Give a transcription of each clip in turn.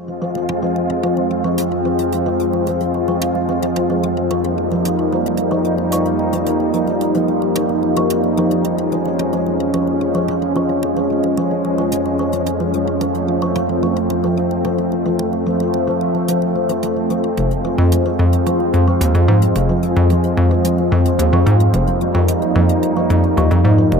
you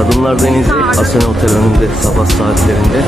Kadınlar Denizi Asena Otel önünde sabah saatlerinde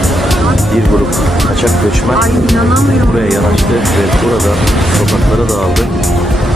bir grup kaçak göçmen buraya yanaştı ve burada sokaklara dağıldı.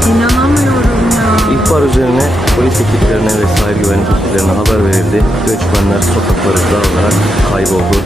İnanamıyorum ya. İhbar üzerine polis ekiplerine ve sahil güvenlik ekiplerine haber verildi. Göçmenler sokaklara dağılarak kayboldu.